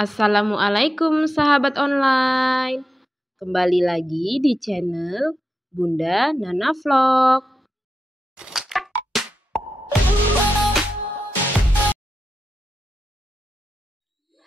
Assalamualaikum sahabat online. Kembali lagi di channel Bunda Nana Vlog.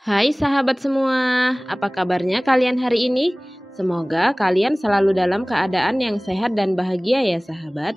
Hai sahabat semua, apa kabarnya kalian hari ini? Semoga kalian selalu dalam keadaan yang sehat dan bahagia ya sahabat.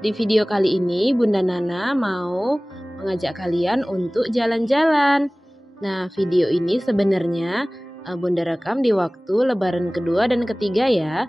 Di video kali ini Bunda Nana mau mengajak kalian untuk jalan-jalan. Nah, video ini sebenarnya uh, Bunda rekam di waktu lebaran kedua dan ketiga ya.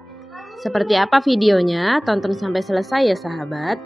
Seperti apa videonya? Tonton sampai selesai ya sahabat.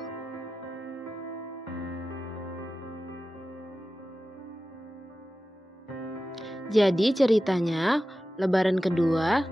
Jadi ceritanya lebaran kedua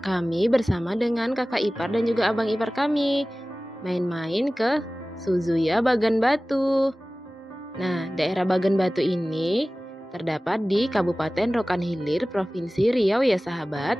kami bersama dengan kakak ipar dan juga abang ipar kami main-main ke Suzuya Bagan Batu. Nah, daerah Bagan Batu ini terdapat di Kabupaten Rokan Hilir, Provinsi Riau ya sahabat.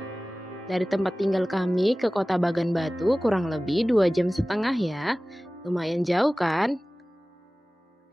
Dari tempat tinggal kami ke kota Bagan Batu kurang lebih dua jam setengah ya. Lumayan jauh kan?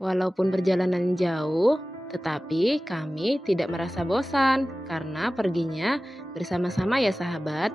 Walaupun perjalanan jauh, tetapi kami tidak merasa bosan karena perginya bersama-sama ya sahabat.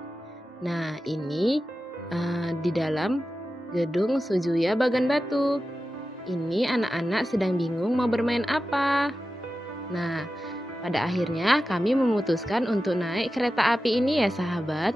Nah ini uh, di dalam gedung Sujuya Bagan Batu. Ini anak-anak sedang bingung mau bermain apa. Nah, pada akhirnya kami memutuskan untuk naik kereta api ini ya sahabat.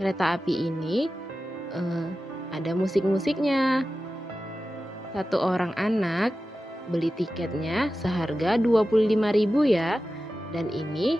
Kereta api ini uh, ada musik-musiknya. Satu orang anak beli tiketnya seharga 25.000 ya. Dan ini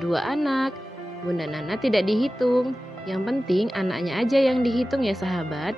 dua anak. Bunda Nana tidak dihitung. Yang penting anaknya aja yang dihitung ya sahabat.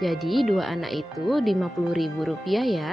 Jadi dua anak itu 50.000 rupiah ya.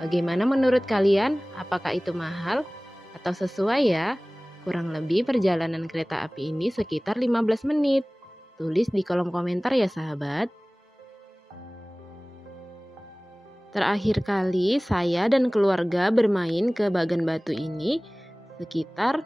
Bagaimana menurut kalian? Apakah itu mahal atau sesuai ya? Kurang lebih perjalanan kereta api ini sekitar 15 menit. Tulis di kolom komentar ya sahabat. Terakhir kali saya dan keluarga bermain ke Bagan Batu ini sekitar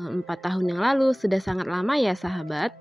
eh, empat tahun yang lalu. Sudah sangat lama ya sahabat.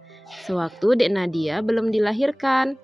Sewaktu Dek Nadia belum dilahirkan.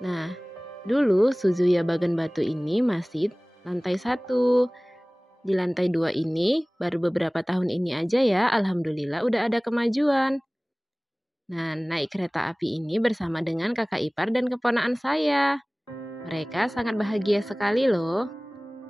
Nah, Dulu Suzuya Bagan Batu ini masih lantai satu. Di lantai dua ini baru beberapa tahun ini aja ya, Alhamdulillah udah ada kemajuan. Nah, naik kereta api ini bersama dengan kakak ipar dan keponaan saya. Mereka sangat bahagia sekali loh.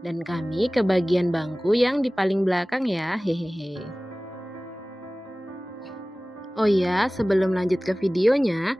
Dan kami ke bagian bangku yang di paling belakang ya, hehehe. Oh ya, sebelum lanjut ke videonya,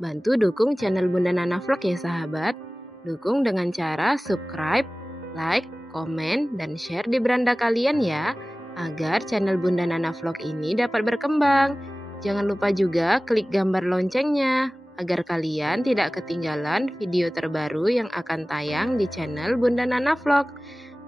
Bantu dukung channel Bunda Nana Vlog ya sahabat. Dukung dengan cara subscribe, like, komen, dan share di beranda kalian ya, agar channel Bunda Nana Vlog ini dapat berkembang. Jangan lupa juga klik gambar loncengnya, agar kalian tidak ketinggalan video terbaru yang akan tayang di channel Bunda Nana Vlog.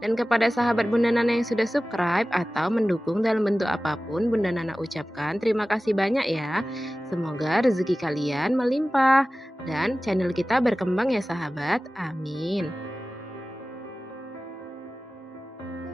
Dan kepada sahabat Bunda Nana yang sudah subscribe atau mendukung dalam bentuk apa pun, Bunda Nana ucapkan terima kasih banyak ya. Semoga rezeki kalian melimpah dan channel kita berkembang ya sahabat. Amin.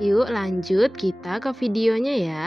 Yuk lanjut kita ke videonya ya.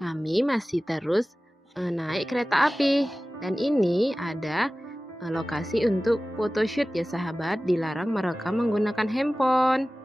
Kami masih terus eh, naik kereta api dan ini ada eh, lokasi untuk photoshoot ya sahabat. Dilarang merekam menggunakan handphone.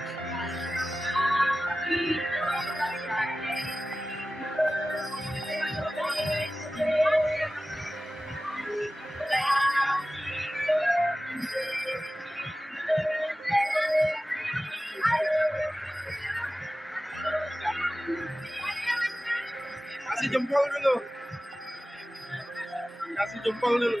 Jempol dulu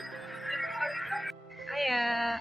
Ayah.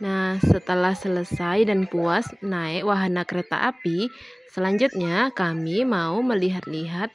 Nah, setelah selesai dan puas naik wahana kereta api, selanjutnya kami mau melihat-lihat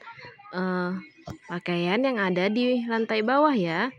uh, pakaian yang ada di lantai bawah ya.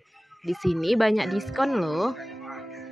Di sini banyak diskon loh.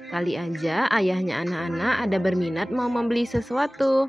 Kali aja ayahnya anak-anak ada berminat mau membeli sesuatu.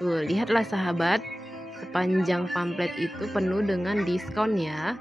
Tuh, lihatlah sahabat, sepanjang pamflet itu penuh dengan diskon ya.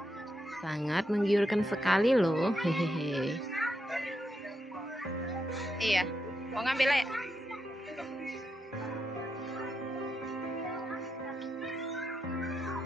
Sangat menggiurkan sekali loh. Hehehe. Iya. Mau ngambil ya?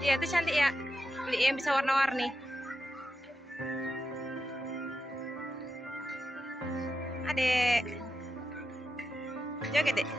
Iya, itu cantik ya. Beli yang bisa warna-warni. Adek. Joget deh.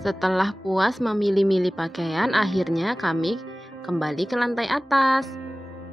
Setelah puas memilih-milih pakaian, akhirnya kami kembali ke lantai atas.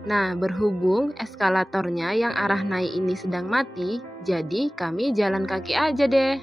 Nah, berhubung eskalatornya yang arah naik ini sedang mati, jadi kami jalan kaki aja deh.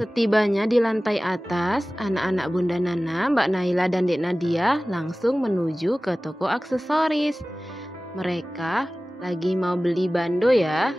Setibanya di lantai atas, anak-anak Bunda Nana, Mbak Naila, dan Dek Nadia langsung menuju ke toko aksesoris. Mereka lagi mau beli bando ya.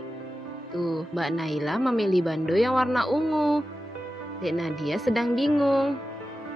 Tuh, Mbak Naila memilih bando yang warna ungu. Dek Nadia sedang bingung.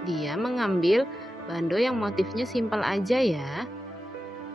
Dia mengambil bando yang motifnya simpel aja ya.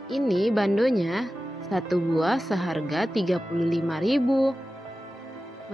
Ini bandonya satu buah seharga 35.000.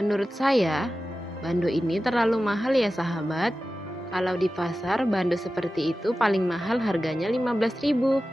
Menurut saya, bando ini terlalu mahal ya sahabat. Kalau di pasar bando seperti itu paling mahal harganya 15.000.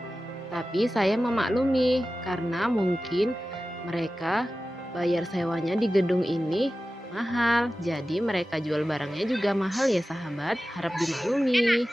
Tapi saya memaklumi karena mungkin mereka bayar sewanya di gedung ini mahal. Jadi mereka jual barangnya juga mahal ya sahabat. Harap dimaklumi.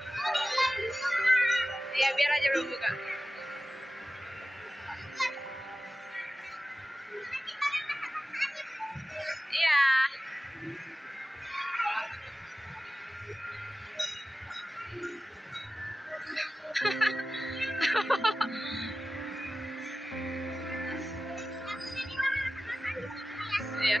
Iya.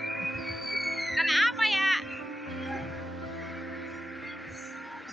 Kenapa ya?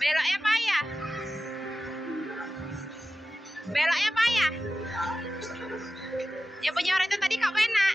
Beloknya apa ya? Beloknya apa ya? Yang punya orang itu tadi Kak Wena.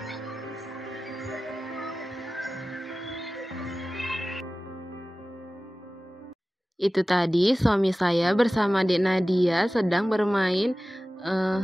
Itu tadi suami saya bersama Dek Nadia sedang bermain eh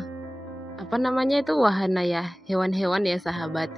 apa namanya itu wahana ya, hewan-hewan ya sahabat.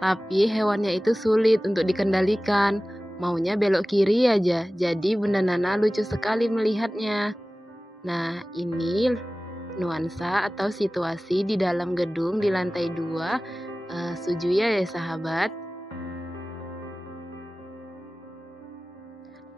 Tapi hewannya itu sulit untuk dikendalikan. Maunya belok kiri aja. Jadi Bunda Nana lucu sekali melihatnya. Nah, ini nuansa atau situasi di dalam gedung di lantai dua eh, Sujuya ya sahabat.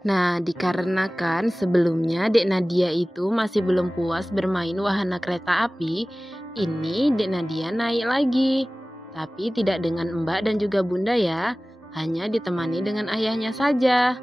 Nah, dikarenakan sebelumnya Dek Nadia itu masih belum puas bermain wahana kereta api, ini Dek Nadia naik lagi. Tapi tidak dengan Mbak dan juga Bunda ya, hanya ditemani dengan ayahnya saja.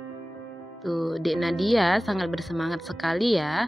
Tuh, Dek Nadia sangat bersemangat sekali ya.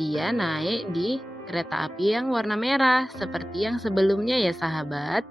Dia naik di kereta api yang warna merah, seperti yang sebelumnya ya sahabat.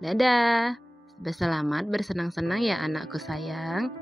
Dadah, berselamat bersenang-senang ya anakku sayang.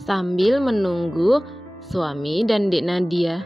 Sambil menunggu suami dan Dek Nadia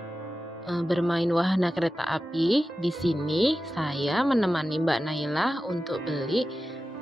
eh, bermain wahana kereta api, di sini saya menemani Mbak Naila untuk beli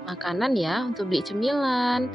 makanan ya, untuk beli cemilan,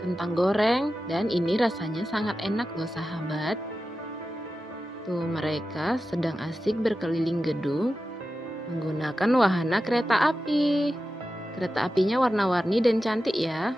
kentang goreng, dan ini rasanya sangat enak loh sahabat. Tuh mereka sedang asik berkeliling gedung menggunakan wahana kereta api. Kereta apinya warna-warni dan cantik ya.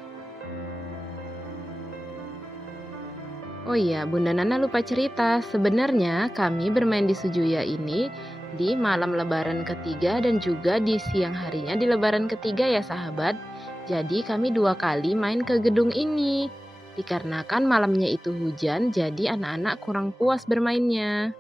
Oh iya, Bunda Nana lupa cerita. Sebenarnya kami bermain di Sujuya ini di malam lebaran ketiga dan juga di siang harinya di lebaran ketiga ya sahabat. Jadi kami dua kali main ke gedung ini. Dikarenakan malamnya itu hujan, jadi anak-anak kurang puas bermainnya.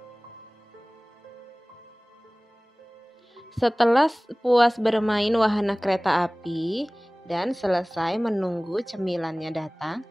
Setelah puas bermain wahana kereta api dan selesai menunggu cemilannya datang,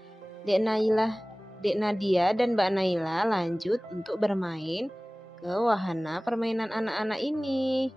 Dek Naila Dek Nadia dan Mbak Naila lanjut untuk bermain ke wahana permainan anak-anak ini.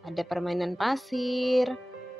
Ada permainan pasir,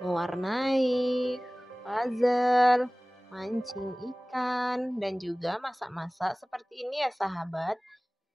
mewarnai, puzzle, mancing ikan, dan juga masak-masak seperti ini ya sahabat.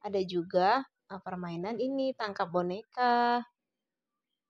Ada juga uh, permainan ini, tangkap boneka.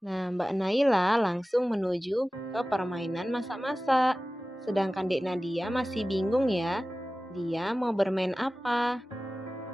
Nah, Mbak Naila langsung menuju ke permainan masak-masak. Sedangkan Dek Nadia masih bingung ya, dia mau bermain apa.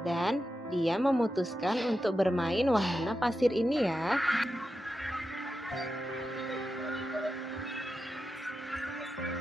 Dan dia memutuskan untuk bermain wahana pasir ini ya.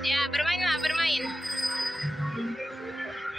Ya, bermainlah, bermain.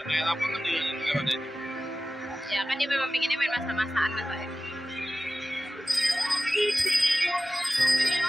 Naik apa kan dia? Ya, kan dia memang pinginnya main masak-masakan masalahnya.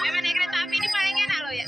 Memang naik kereta api ini paling enak loh ya.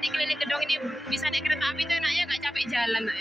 Di keliling gedung ini bisa naik kereta api itu enaknya nggak capek jalan. Nak.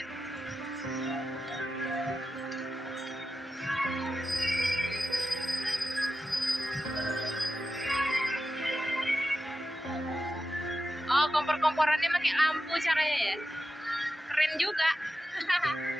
Oh, kompor-komporannya pakai lampu caranya ya. Keren juga.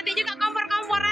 Cantik juga kompor-komporannya,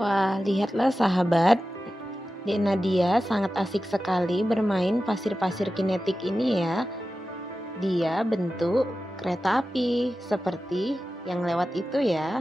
Wah, lihatlah sahabat. Dek Nadia sangat asik sekali bermain pasir-pasir kinetik ini ya. Dia bentuk kereta api seperti yang lewat itu ya.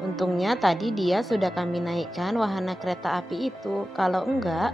Untungnya tadi dia sudah kami naikkan wahana kereta api itu. Kalau enggak,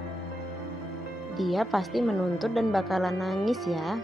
dia pasti menuntut dan bakalan nangis ya.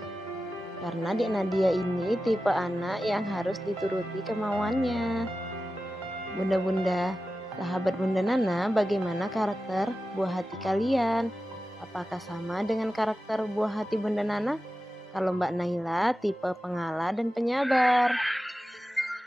Karena Dek Nadia ini tipe anak yang harus dituruti kemauannya. Bunda-bunda, sahabat Bunda Nana, bagaimana karakter buah hati kalian? Apakah sama dengan karakter buah hati Bunda Nana? Kalau Mbak Naila tipe pengalah dan penyabar.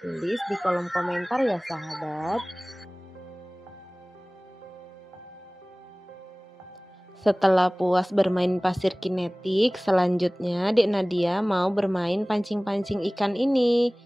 Tulis di kolom komentar ya sahabat. Setelah puas bermain pasir kinetik, selanjutnya Dek Nadia mau bermain pancing-pancing ikan ini.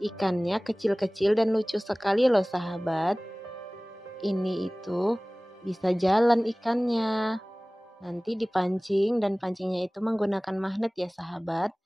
Ikannya kecil-kecil dan lucu sekali loh sahabat. Ini itu bisa jalan ikannya. Nanti dipancing dan pancingnya itu menggunakan magnet ya sahabat.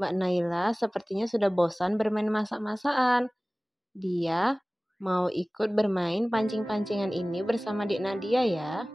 Mbak Naila sepertinya sudah bosan bermain masak-masakan. Dia mau ikut bermain pancing-pancingan ini bersama Dik Nadia ya.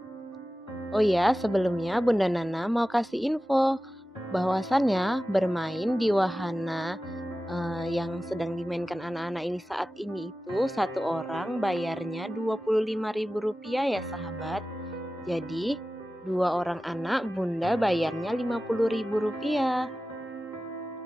Oh ya, sebelumnya Bunda Nana mau kasih info bahwasannya bermain di wahana eh, yang sedang dimainkan anak-anak ini saat ini itu satu orang bayarnya Rp25.000 ya sahabat. Jadi dua orang anak Bunda bayarnya Rp50.000.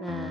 Nah,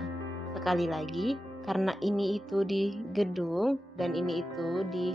sekali lagi karena ini itu di gedung dan ini itu di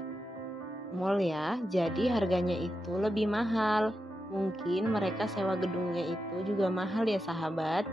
mall ya, jadi harganya itu lebih mahal. Mungkin mereka sewa gedungnya itu juga mahal ya sahabat.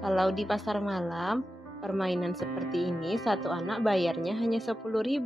Kalau di pasar malam, permainan seperti ini satu anak bayarnya hanya 10.000.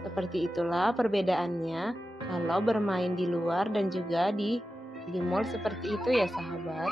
Seperti itulah perbedaannya kalau bermain di luar dan juga di di mall seperti itu ya sahabat.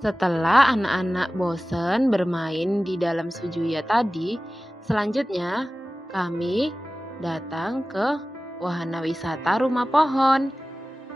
Setelah anak-anak bosan bermain di dalam sujuya tadi, selanjutnya kami datang ke wahana wisata rumah pohon.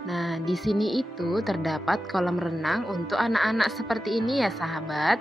Nah, di sini itu terdapat kolam renang untuk anak-anak seperti ini ya sahabat.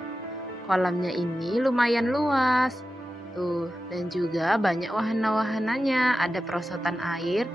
Kolamnya ini lumayan luas. Tuh, dan juga banyak wahana-wahananya. Ada perosotan air,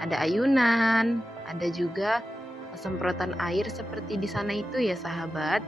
ada ayunan, ada juga semprotan air seperti di sana itu ya sahabat.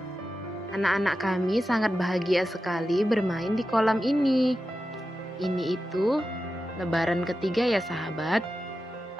Anak-anak kami sangat bahagia sekali bermain di kolam ini. Ini itu lebaran ketiga ya sahabat.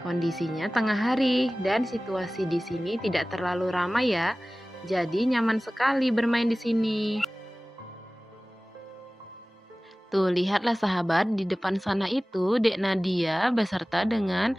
Kondisinya tengah hari dan situasi di sini tidak terlalu ramai ya. Jadi nyaman sekali bermain di sini. Tuh, lihatlah sahabat, di depan sana itu Dek Nadia beserta dengan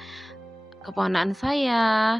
keponakan saya,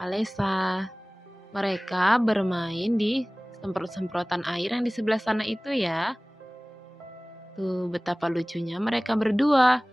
Alesa. Mereka bermain di semprot-semprotan air yang di sebelah sana itu ya. Tuh, betapa lucunya mereka berdua.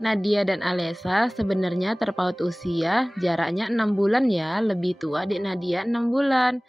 Nadia dan Alesa sebenarnya terpaut usia, jaraknya 6 bulan ya, lebih tua di Nadia 6 bulan.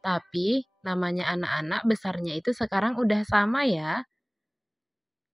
Tapi namanya anak-anak besarnya itu sekarang udah sama ya.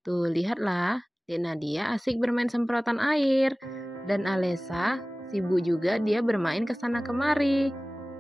Tuh, lihatlah, Dek Nadia asik bermain semprotan air dan Alesa sibuk juga dia bermain ke sana kemari.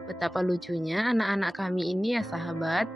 Betapa lucunya anak-anak kami ini ya sahabat.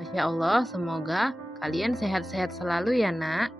Masya Allah, semoga kalian sehat-sehat selalu ya nak.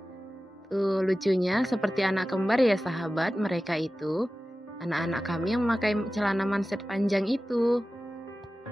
Tuh lucunya seperti anak kembar ya sahabat mereka itu. Anak-anak kami yang memakai celana manset panjang itu.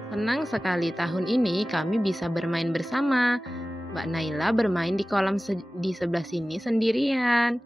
Senang sekali tahun ini kami bisa bermain bersama. Mbak Naila bermain di kolam se di sebelah sini sendirian.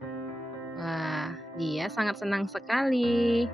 Wah, dia sangat senang sekali.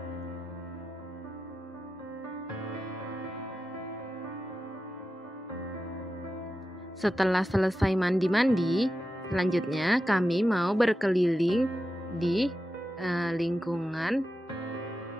Setelah selesai mandi-mandi, selanjutnya kami mau berkeliling di uh, lingkungan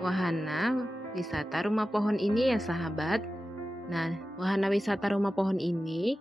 wahana wisata rumah pohon ini ya sahabat. Nah, wahana wisata rumah pohon ini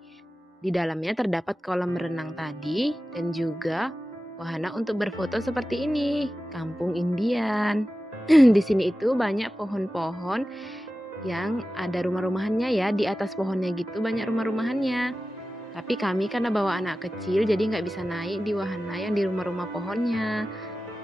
di dalamnya terdapat kolam renang tadi dan juga wahana untuk berfoto seperti ini, kampung Indian. di sini itu banyak pohon-pohon yang ada rumah-rumahannya ya, di atas pohonnya gitu banyak rumah-rumahannya. Tapi kami karena bawa anak kecil jadi nggak bisa naik di wahana yang di rumah-rumah pohonnya.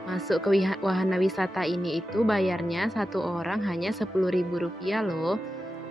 Masuk ke wahana wisata ini itu bayarnya satu orang hanya Rp10.000 loh.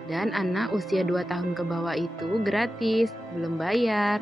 Dan anak usia 2 tahun ke bawah itu gratis, belum bayar.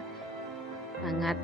Sangat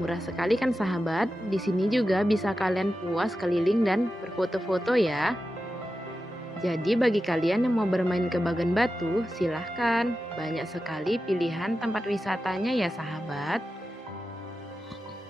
murah sekali kan sahabat. Di sini juga bisa kalian puas keliling dan berfoto-foto ya. Jadi bagi kalian yang mau bermain ke Bagan Batu, silahkan. Banyak sekali pilihan tempat wisatanya ya sahabat.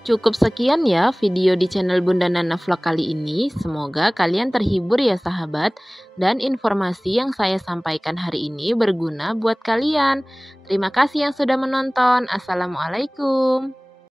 Cukup sekian ya video di channel Bunda Nana Vlog kali ini. Semoga kalian terhibur ya sahabat. Dan informasi yang saya sampaikan hari ini berguna buat kalian. Terima kasih yang sudah menonton. Assalamualaikum.